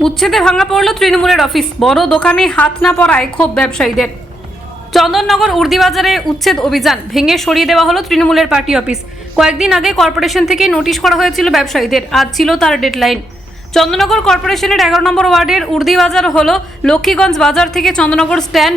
উচ্ছেদে ভাঙা পড়ল তৃণমূলের অফিস। বড় দোকানে হাত না পড়ায় ক্ষোভ ব্যবসায়ীদের। চন্দননগর উর্দিবাজারে উচ্ছেদ অভিযান ভেঙে সরিয়ে দেওয়া হলো তৃণমূলের পার্টি অফিস। কয়েকদিন আগে কর্পোরেশন থেকে নোটিশ করা হয়েছিল ব্যবসায়ীদের। আজ ছিল তার ডেডলাইন। চন্দননগর কর্পোরেশনের এগারো নম্বর ওয়ার্ডের উর্দিবাজার হলো লক্ষ্মীগঞ্জ বাজার থেকে চন্দননগর স্ট্যান্ড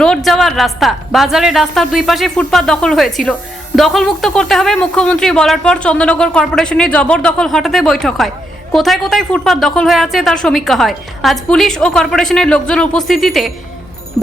রোড যাওয়ার রাস্তা। বাজারের রাস্তার দুই পাশে ফুটপাত দখল হয়েছিল। দখলমুক্ত করতে হবে মুখ্যমন্ত্রী বলার পর চন্দননগর কর্পোরেশনে জবরদখল হঠাতে বৈঠক হয়। কোথায় কোথায় ফুটপাত দখল হয়ে আছে তার সমীক্ষা হয়। আজ পুলিশ ও কর্পোরেশনের লোকজন উপস্থিতিতে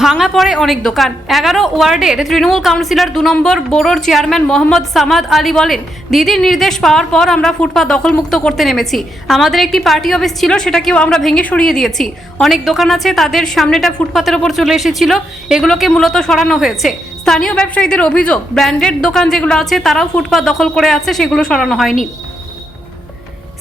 ভাঙা পড়ে অনেক দোকান। এগারো ওয়ার্ডের তৃণমূল কাউন্সিলর দু নম্বর বোরোর চেয়ারম্যান মোহাম্মদ সামাদ আলী বলেন, দিদির নির্দেশ পাওয়ার পর আমরা ফুটপাত দখলমুক্ত করতে নেমেছি। আমাদের একটি পার্টি অফিস ছিল, সেটাকেও আমরা ভেঙে সরিয়ে দিয়েছি। অনেক দোকান আছে, তাদের সামনেটা ফুটপাতের ওপর চলে এসেছিল, এগুলোকে মূলত সরানো হয়েছে। স্থানীয় ব্যবসায়ীদের অভিযোগ, ব্র্যান্ডেড দোকান যেগুলো আছে, তারাও ফুটপাত দখল করে আছে, সেগুলো সরানো হয়নি।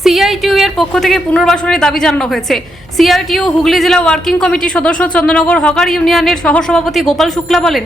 সিআইটিউ এর পক্ষ থেকে পুনর্বাসনের দাবি জানানো হয়েছে। সিআইটিউ হুগলি জেলা ওয়ার্কিং কমিটির সদস্য চন্দ্রনগর হকার ইউনিয়নের সহসভাপতি গোপাল শুক্লা বলেন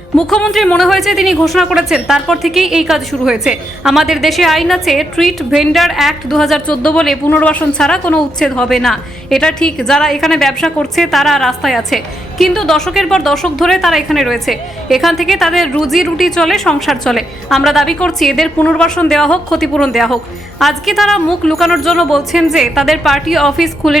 মুখ্যমন্ত্রীর মনে হয়েছে তিনি ঘোষণা করেছেন, তারপর থেকেই এই কাজ শুরু হয়েছে। আমাদের দেশে আইন আছে, ট্রিট ভেন্ডার অ্যাক্ট দুহাজার চোদ্দ বলে পুনর্বাসন ছাড়া কোনো উচ্ছেদ হবে না। এটা ঠিক, যারা এখানে ব্যবসা করছে, তারা রাস্তায় আছে। কিন্তু দশকের পর দশক ধরে তারা এখানে রয়েছে। এখান থেকে তাদের রুজি রুটি চলে, সংসার চলে। আমরা দাবি করছি, এদের পুনর্বাসন দেওয়া হোক, ক্ষতিপূরণ দেওয়া হোক। আজকে তারা মুখ লুকানোর জন্য বলছেন যে, তাদের পার্টি অফিস খুলে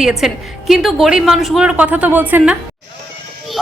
দিয়েছেন। কিন্তু গরিব মানুষগুলোর কথা তো বলছেন না।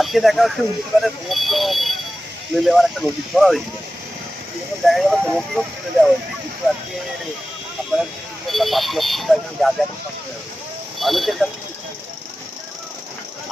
আজকে দেখা হচ্ছে খুলে দেওয়ার একটা নোটিশ করা হয়েছিল।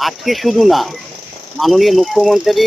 আজকে শুধু না, মাননীয় মুখ্যমন্ত্রী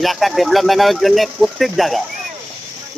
এলাকার ডেভেলপমেন্টের জন্য প্রত্যেক জায়গায়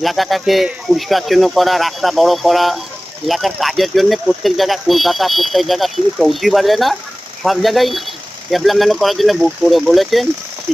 এলাকাটাকে পরিষ্কার জন্য করা, রাস্তা বড় করা, এলাকার কাজের জন্য প্রত্যেক জায়গায় কলকাতা, প্রত্যেক জায়গায় শুধু চৌধুরী বাজারে না, সব জায়গায় ডেভেলপমেন্ট করার জন্য বুক করে বলেছেন।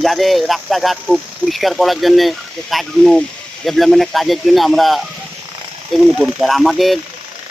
যাদের রাস্তাঘাট খুব পরিষ্কার করার জন্য, যে কাজগুলো ডেভেলপমেন্টের কাজের জন্য আমরা এগুলো করি। আর আমাদের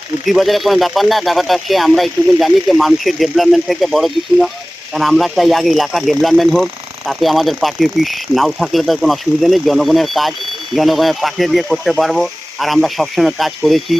বুদ্ধি বাজারে কোনো ব্যাপার না, ব্যাপারটা হচ্ছে আমরা এইটুকু জানি যে মানুষের ডেভেলপমেন্ট থেকে বড় কিছু না। কারণ আমরা চাই আগে এলাকার ডেভেলপমেন্ট হোক, তাতে আমাদের পার্টি অফিস নাও থাকলে তার কোনো অসুবিধা নেই, জনগণের কাজ, জনগণের পাশে দিয়ে করতে পারব। আর আমরা সবসময় কাজ করেছি।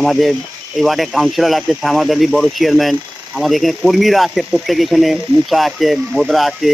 আমাদের এই ওয়ার্ডের কাউন্সিলর আছে, সামাদ আলী বড় চেয়ারম্যান আমাদের এখানে কর্মীরা আছে, প্রত্যেক এখানে, মুসা আছে বোদরা আছে।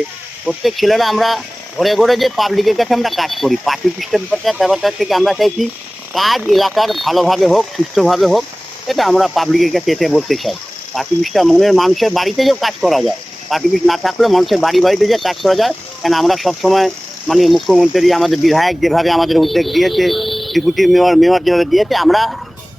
প্রত্যেক ছেলেরা আমরা ঘরে ঘরে যে পাবলিকের কাছে আমরা কাজ করি পার্টি অফিসটা ব্যাপারটা থেকে আমরা চাইছি, কাজ এলাকার ভালোভাবে হোক, সুস্থভাবে হোক, এটা আমরা পাবলিকের কাছে এতে বলতে চাই। পার্টি অফিসটা মনের মানুষের বাড়িতে যে কাজ করা যায় পার্টি না থাকলে মানুষের বাড়ি বাড়িতে যে কাজ করা যায়, কেন আমরা সবসময় মানে মুখ্যমন্ত্রী, আমাদের বিধায়ক যেভাবে আমাদের উদ্যোগ দিয়েছে ডেপুটি মেয়র মেয়র যেভাবে দিয়েছে, আমরা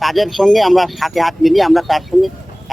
তাদের সঙ্গে আমরা সাথে হাত মিলিয়ে আমরা তার সঙ্গে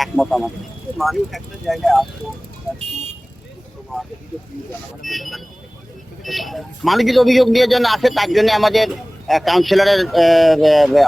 একমত আমাদের। মানুষ একটা জায়গায় যদি অভিযোগ জন্য আসে তার জন্য আমাদের কাউন্সিলরের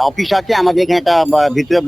অফিস আছে, আমাদের এখানে একটা ভিতরে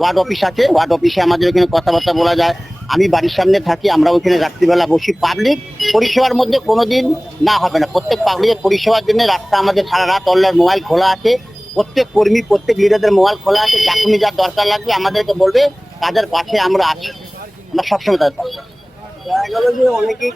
ওয়ার্ড অফিস আছে ওয়ার্ড অফিসে আমাদের এখানে কথাবার্তা বলা যায়। আমি বাড়ির সামনে থাকি, আমরা ওখানে রাত্রিবেলা বসি। পাবলিক পরিষেবার মধ্যে কোনোদিন না হবে না। প্রত্যেক পাবলিকের পরিষেবার জন্য রাস্তা আমাদের সারা রাত অনলাইন মোবাইল খোলা আছে। প্রত্যেক কর্মী, প্রত্যেক লিডারদের মোবাইল খোলা আছে। যখনই যার দরকার লাগবে আমাদেরকে বলবে, তাদের পাশে আমরা আছি। আমরা সবসময় তাদের পাশে দেখা গেল যে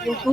কিন্তু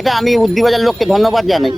এটা আমি উদ্দিবাজার লোককে ধন্যবাদ জানাই।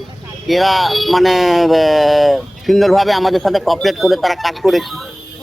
এরা মানে সুন্দরভাবে আমাদের সাথে কপারেট করে তারা কাজ করেছে।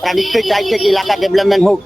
তারা নিশ্চয়ই চাইছে যে এলাকা ডেভেলপমেন্ট হোক।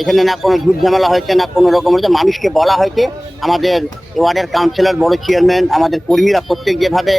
এখানে না কোনো ঝুট ঝামেলা হয়েছে, না কোনো রকম হয়েছে। মানুষকে বলা হয়েছে, আমাদের ওয়ার্ডের কাউন্সিলর, বড় চেয়ারম্যান, আমাদের কর্মীরা প্রত্যেক যেভাবে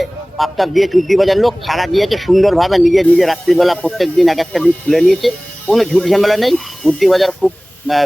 আফতার দিয়েছে উদ্দিবাজার লোক সারা দিয়েছে, সুন্দরভাবে নিজে নিজে রাত্রিবেলা প্রত্যেক দিন এক একটা দিন খুলে নিয়েছে। কোনো ঝুট ঝামেলা নেই। উদ্দিবাজার খুব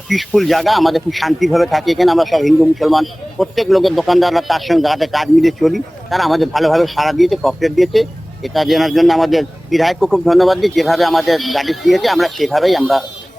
পিসফুল জায়গা। আমাদের খুব শান্তিভাবে থাকি এখানে। আমরা সব হিন্দু, মুসলমান, প্রত্যেক লোকের দোকানদাররা তার সঙ্গে হাতে কাজ মিলে চলি, তারা আমাদের ভালোভাবে সাড়া দিয়েছে কপারেট দিয়েছে। এটা জানার জন্য আমাদের বিধায়ককে খুব ধন্যবাদ দিই। যেভাবে আমাদের গাড়ি দিয়েছে, আমরা সেভাবেই আমরা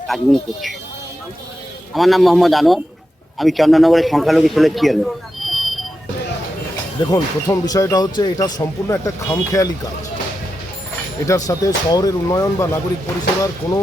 কাজগুলো করছি। আমার নাম মোহাম্মদ আনোয়ার। আমি চন্দননগরের সংখ্যালঘু ছেলে চেয়ারম্যান দেখুন, প্রথম বিষয়টা হচ্ছে এটা সম্পূর্ণ একটা খামখেয়ালি কাজ। এটার সাথে শহরের উন্নয়ন বা নাগরিক পরিষেবার কোনো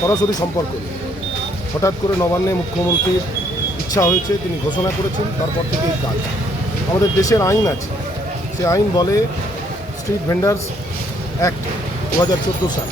সরাসরি সম্পর্ক নেই। হঠাৎ করে নবান্নে মুখ্যমন্ত্রীর ইচ্ছা হয়েছে, তিনি ঘোষণা করেছেন, তারপর থেকে এই কাজ। আমাদের দেশের আইন আছে। সে আইন বলে স্ট্রিট ভেন্ডার্স অ্যাক্ট দু হাজার চোদ্দ সাল।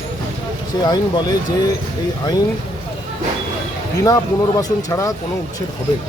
সে আইন বলে যে এই আইন বিনা পুনর্বাসন ছাড়া কোনো উচ্ছেদ হবে না।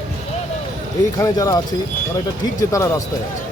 এইখানে যারা আছে, তারা এটা ঠিক যে তারা রাস্তায় আছে।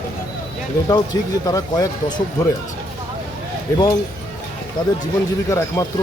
এটাও ঠিক যে তারা কয়েক দশক ধরে আছে। এবং তাদের জীবন জীবিকার একমাত্র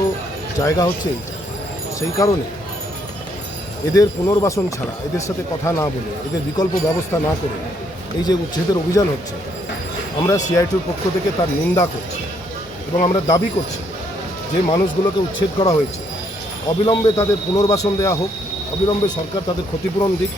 জায়গা হচ্ছে সেই কারণে এদের পুনর্বাসন ছাড়া, এদের সাথে কথা না বলে, এদের বিকল্প ব্যবস্থা না করে এই যে উচ্ছেদের অভিযান হচ্ছে, আমরা সিআইটির পক্ষ থেকে তার নিন্দা করছি এবং আমরা দাবি করছি যে মানুষগুলোকে উচ্ছেদ করা হয়েছে। অবিলম্বে তাদের পুনর্বাসন দেওয়া হোক অবিলম্বে সরকার তাদের ক্ষতিপূরণ দিক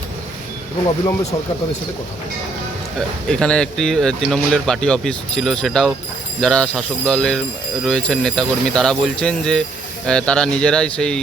এবং অবিলম্বে সরকার তাদের সাথে কথা এখানে একটি তৃণমূলের পার্টি অফিস ছিল সেটাও যারা শাসক দলের রয়েছেন নেতাকর্মী তারা বলছেন যে তারা নিজেরাই সেই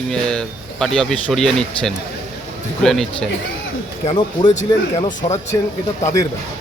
পার্টি অফিস সরিয়ে নিচ্ছেন খুলে নিচ্ছেন। কেন করেছিলেন কেন সরাচ্ছেন এটা তাদের ব্যাপার।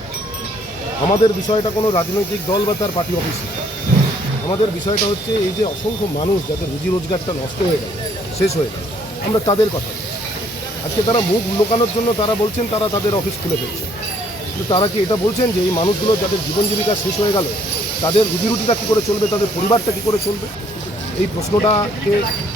আমাদের বিষয়টা কোনো রাজনৈতিক দল বা তার পার্টি অফিস আমাদের বিষয়টা হচ্ছে এই যে অসংখ্য মানুষ যাদের রুজি রোজগারটা নষ্ট হয়ে গেল শেষ হয়ে গেল। আমরা তাদের কথা আজকে তারা মুখ লোকানোর জন্য তারা বলছেন তারা তাদের অফিস খুলে ফেলছেন কিন্তু তারা কি এটা বলছেন যে এই মানুষগুলো যাদের জীবন জীবিকা শেষ হয়ে গেল, তাদের রুটিটা কী করে চলবে, তাদের পরিবারটা কী করে চলবে? এই প্রশ্নটাকে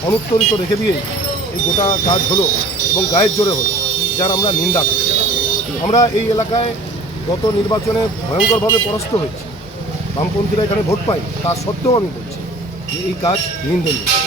অনুত্তরিত রেখে দিয়ে এই গোটা কাজ হলো এবং গায়ের জোরে হলো, যার আমরা নিন্দা করি। আমরা এই এলাকায় গত নির্বাচনে ভয়ঙ্করভাবে পরাস্ত হয়েছি। বামপন্থীরা এখানে ভোট পাই তা সত্ত্বেও আমি বলছি যে এই কাজ নিন্দনীয়।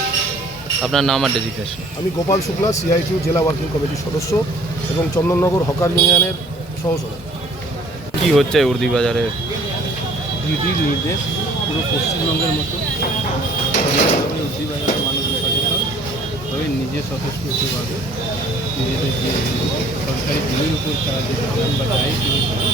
আপনার নাম আর ডেজিগনেশন আমি গোপাল শুক্লা সিআইটিউ জেলা ওয়ার্কিং কমিটির সদস্য এবং চন্দননগর হকার ইউনিয়নের সহসভাপতি। কি হচ্ছে উর্দি বাজারে ইডির নির্দেশ পুরো পশ্চিমবঙ্গের মতো। উর্দি বাজারের মানুষ সচেতন হয়ে নিজে স্বতঃস্ফূর্তভাবে নিজেদের যে সরকারি জমির উপর তারা যে দোকান বা যাই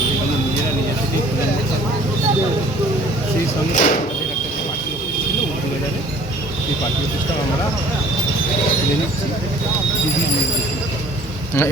সেগুলো নিজেরা নিজে থেকেই খুলে সেই সঙ্গে একটা পার্টি ছিল উর্দি বাজারে আমরা নিচ্ছি।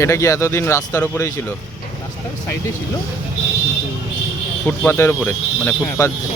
এটা কি এতদিন রাস্তার উপরেই ছিল? রাস্তার সাইডে ছিল ফুটপাতের উপরে মানে ফুটপাত হ্যাঁ,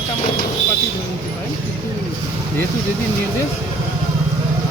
কিন্তু যেহেতু যেদিন নির্দেশ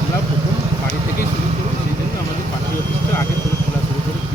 আমরা প্রথম বাড়ি থেকেই শুরু করি সেই জন্য আমাদের পার্টি অফিসটা আগে করে খোলা শুরু করেছি।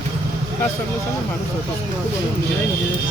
তার সঙ্গে সঙ্গে মানুষ স্বতঃস্ফূর্ত নিজেরাই নিজেদের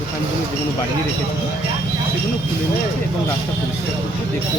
দোকানগুলো যেগুলো বাড়িয়ে রেখেছিল সেগুলো খুলে নিচ্ছে এবং রাস্তা পরিষ্কার করছে দেখতে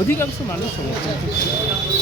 অধিকাংশ মানুষ সমর্থন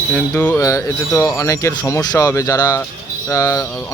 কিন্তু এতে তো অনেকের সমস্যা হবে যারা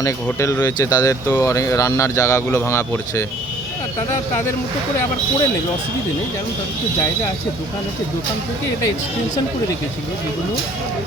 অনেক হোটেল রয়েছে তাদের তো অনেক রান্নার জায়গাগুলো ভাঙা পড়ছে। তারা তাদের মতো করে আবার করে নেবে অসুবিধে নেই। যেমন তাদের তো জায়গা আছে দোকান আছে দোকান থেকে এটা এক্সটেনশন করে রেখেছিল যেগুলো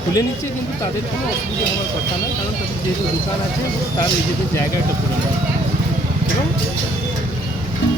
খুলে নিচ্ছে কিন্তু তাদের কোনো অসুবিধা হওয়ার কথা না কারণ তাদের যেহেতু দোকান আছে তার নিজেদের জায়গা এটা করে নেয় এবং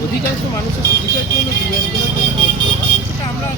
অধিকাংশ মানুষের সুবিধার জন্য সেটা আমরা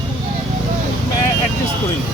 অ্যাডজাস্ট করে নিই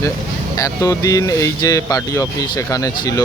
যে এতদিন এই যে পার্টি অফিস এখানে ছিল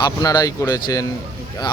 আপনারাই করেছেন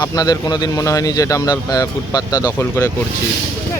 আপনাদের কোনো দিন মনে হয়নি যে এটা আমরা ফুটপাতটা দখল করে করছি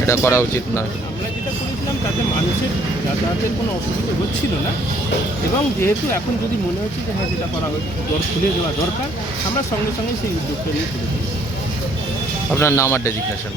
এটা করা উচিত নয়? আমরা যেটা করেছিলাম তাতে মানুষের যাতায়াতের কোনো অসুবিধা হচ্ছিল না এবং যেহেতু এখন যদি মনে হচ্ছে যে হ্যাঁ যেটা করা দর খুলে দেওয়া দরকার আমরা সঙ্গে সঙ্গে সেই উদ্যোগটা নিয়ে আপনার নাম আর ডেজিগনেশন?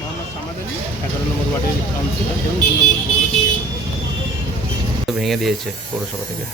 ভেঙে দিয়েছে পৌরসভা থেকে।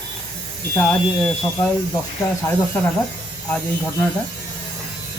এটা আজ সকাল দশটা সাড়ে দশটা নাগাদ আজ এই ঘটনাটা।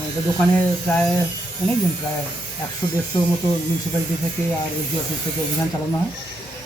এটা দোকানে প্রায় অনেকজন প্রায় একশো দেড়শো মতো মিউনিসিপ্যালিটি থেকে আর এসডি অফিস থেকে অভিযান চালানো হয়।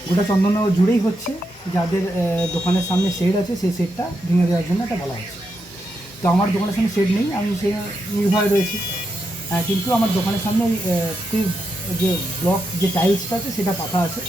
গোটা চন্দননগর জুড়েই হচ্ছে যাদের দোকানের সামনে শেড আছে সেই শেডটা ভেঙে দেওয়ার জন্য এটা বলা হচ্ছে। তো আমার দোকানের সামনে শেড নেই আমি সেই নির্ভয় রয়েছি। কিন্তু আমার দোকানের সামনে ওই, যে ব্লক যে টাইলসটা আছে সেটা পাতা আছে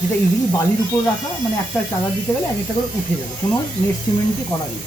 যেটা ইজিলি বালির উপর রাখা মানে একটা চালা দিতে গেলে এক একটা করে উঠে যাবে। কোনো নেট সিমেন্টই করা নেই।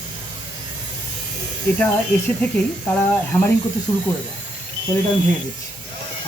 এটা এসে থেকেই তারা হ্যামারিং করতে শুরু করে দেয়। বলে এটা আমি ভেঙে দিচ্ছি।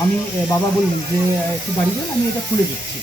আমি বাবা বললেন যে একটু বাড়ি যান আমি এটা খুলে দিচ্ছি।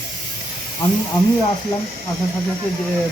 আমি আমিও আসলাম আসার সাথে সাথে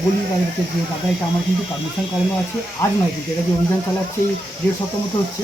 বলি তাদেরকে যে দাদা এটা আমার কিন্তু পারমিশন করানো আছে আজ নয় কিন্তু এটা যে অভিযান চালাচ্ছে এই দেড় সপ্তাহ মতো হচ্ছে।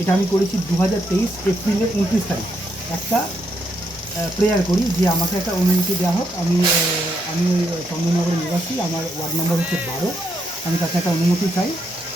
এটা আমি করেছি দু হাজার তেইশ এপ্রিলের উনত্রিশ তারিখ। একটা প্রেয়ার করি যে আমাকে একটা অনুমতি দেওয়া হোক। আমি আমি ওই চন্দননগরের নিবাসী, আমার ওয়ার্ড নাম্বার হচ্ছে বারো। আমি তাকে একটা অনুমতি চাই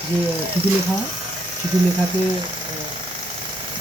যে চিঠি লেখা হয় চিঠি লেখাতে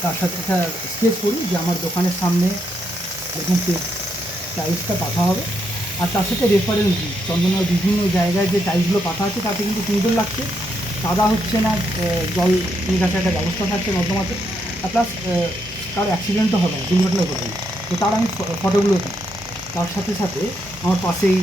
তার সাথে একটা স্কেচ করি যে আমার দোকানের সামনে এরকম টাইলসটা পাঠা হবে। আর তার সাথে রেফারেন্স দিই। চন্দননগর বিভিন্ন জায়গায় যে টাইলসগুলো পাঠা আছে, তাতে কিন্তু সুন্দর লাগছে। কাদা হচ্ছে না জল নিকাশে একটা ব্যবস্থা থাকছে নর্দমাতে আর প্লাস কারও অ্যাক্সিডেন্টও হবে না, দুর্ঘটনা ঘটবে। না তো তার আমি ফটোগুলো দিই। তার সাথে সাথে আমার পাশেই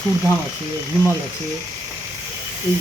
সুরধাম আছে হিমাল আছে, এই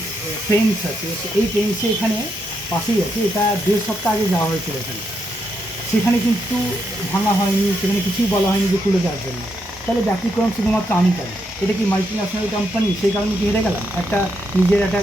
পেন্টস আছে। তো এই পেন্টসে এখানে পাশেই আছে। এটা দেড় সপ্তাহ আগে যাওয়া হয়েছিল এখানে। সেখানে কিন্তু ভাঙা হয়নি, সেখানে কিছুই বলা হয়নি যে খুলে যাওয়ার জন্য। তাহলে ব্যতিক্রম শুধুমাত্র আমি কেন? এটা কি মাল্টি ন্যাশনাল কোম্পানি সেই কারণে কি হেরে গেলাম? একটা নিজের একটা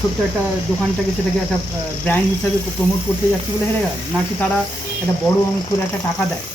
ছোট্ট একটা দোকানটাকে সেটাকে একটা ব্র্যান্ড হিসাবে প্রমোট করতে যাচ্ছি বলে হেরে গেল। নাকি তারা একটা বড় অঙ্কের একটা টাকা দেয়?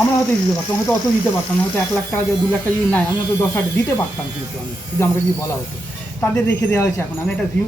আমরা হয়তো দিতে পারতাম, হয়তো অত দিতে পারতাম হয়তো এক লাখ টাকা, দু লাখ টাকা যদি নাই আমি হয়তো দশ হাজার দিতে পারতাম কিন্তু আমি, যদি আমাকে যদি বলা হতো। তাদের রেখে দেওয়া হয়েছে এখন। আমি একটা ভিউ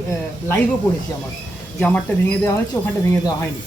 লাইভও করেছি আমার, যে আমারটা ভেঙে দেওয়া হয়েছে, ওখানটা ভেঙে দেওয়া হয়নি।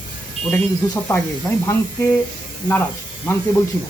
ওটা কিন্তু দু সপ্তাহ আগে আমি ভাঙতে নারাজ, ভাঙতে বলছি না।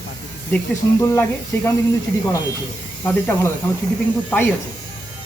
দেখতে সুন্দর লাগে, সেই কারণে কিন্তু চিঠি করা হয়েছিল তাদেরটা ভালো লাগে আমার চিঠিতে কিন্তু তাই আছে।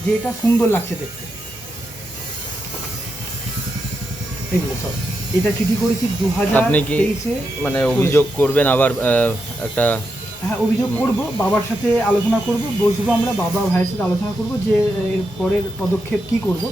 যে এটা সুন্দর লাগছে দেখতে। এগুলো সব। এটা চিঠি করেছি দু হাজার আপনি কি মানে অভিযোগ করবেন আবার একটা হ্যাঁ অভিযোগ করব বাবার সাথে আলোচনা করব বসবো আমরা বাবা ভাইয়ের সাথে আলোচনা করব যে এর পরের পদক্ষেপ কি করব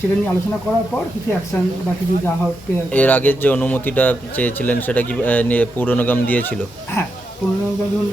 সেটা নিয়ে আলোচনা করার পর কিছু অ্যাকশন বা কিছু যা হওয়ার এর আগের যে অনুমতিটা চেয়েছিলেন সেটা কি আহ, নিয়ে পৌর দিয়েছিল? হ্যাঁ পনেরো যখন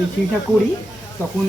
এই চিঠিটা করি তখন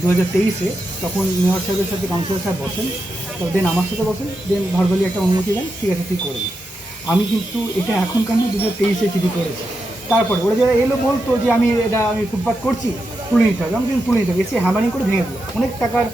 দু হাজার তেইশে তখন মেয়র সাহেবের সাথে কাউন্সিলর সাহেব বসেন তো দেন আমার সাথে বসেন দেন ভার্বালি একটা অনুমতি দেন ঠিক আছে তুই করে। আমি কিন্তু এটা এখনকার না দু হাজার তেইশে চিঠি করেছি? তারপরে ওরা যারা এলো বলতো যে আমি এটা আমি ফুটপাথ করছি তুলে নিতে হবে আমি কিন্তু তুলে নিতে হবে এসে হ্যামারিং করে ভেঙে দিল। অনেক টাকার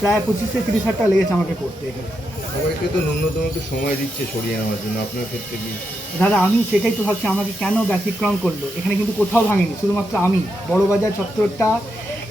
প্রায় পঁচিশ থেকে তিরিশ হাজার টাকা লেগেছে আমাকে করতে এখানে। সবাইকে তো ন্যূনতম একটু সময় দিচ্ছে সরিয়ে নেওয়ার জন্য আপনার ক্ষেত্রে কি? দাদা আমি সেটাই তো ভাবছি আমাকে কেন ব্যতিক্রম করল? এখানে কিন্তু কোথাও ভাঙেনি শুধুমাত্র আমি বড়বাজার চত্বরটা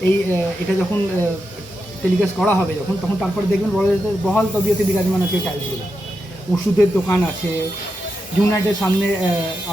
এই এটা যখন টেলিকাস্ট করা হবে যখন, তখন তারপরে দেখবেন বড়বাজার বহাল তবিয়তে বিরাজমান আছে টাইলসগুলো ওষুধের দোকান আছে। ইউনাইটের সামনে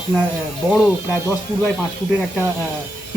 আপনার বড় প্রায় দশ ফুট বাই পাঁচ ফুটের একটা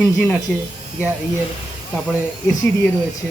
ইঞ্জিন আছে। ইয়ের তারপরে এসি দিয়ে রয়েছে।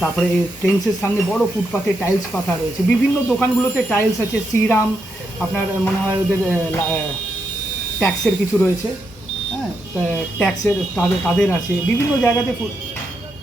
তারপরে ট্রেন্সের সামনে বড় ফুটপাতে টাইলস পাতা রয়েছে। বিভিন্ন দোকানগুলোতে টাইলস আছে। শ্রীরাম, আপনার, মনে হয় ওদের ট্যাক্সের কিছু রয়েছে। হ্যাঁ ট্যাক্সের তাদের তাদের আছে। বিভিন্ন জায়গাতে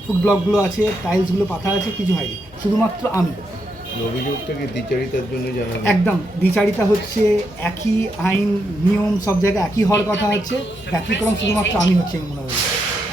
ফুড ব্লকগুলো আছে টাইলসগুলো পাতা আছে কিছু হয়নি। শুধুমাত্র আমি। অভিযোগটাকে দ্বিচারিতার জন্য জানানো একদম। দ্বিচারিতা হচ্ছে একই আইন নিয়ম সব জায়গায় একই হওয়ার কথা হচ্ছে। ব্যতিক্রম শুধুমাত্র আমি হচ্ছে মনে হয়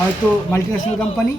হয়তো মাল্টিন্যাশনাল কোম্পানি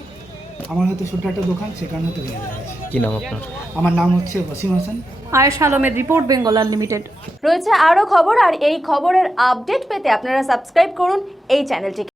আমার হয়তো ছোট একটা দোকান সেখানে হয়তো ভেঙে দেওয়া কি নাম আপনার? আমার নাম হচ্ছে ওয়াসিম হাসান। আয়েশ আলমের রিপোর্ট বেঙ্গল আনলিমিটেড। রয়েছে আরও খবর আর এই খবরের আপডেট পেতে আপনারা সাবস্ক্রাইব করুন এই চ্যানেলটিকে।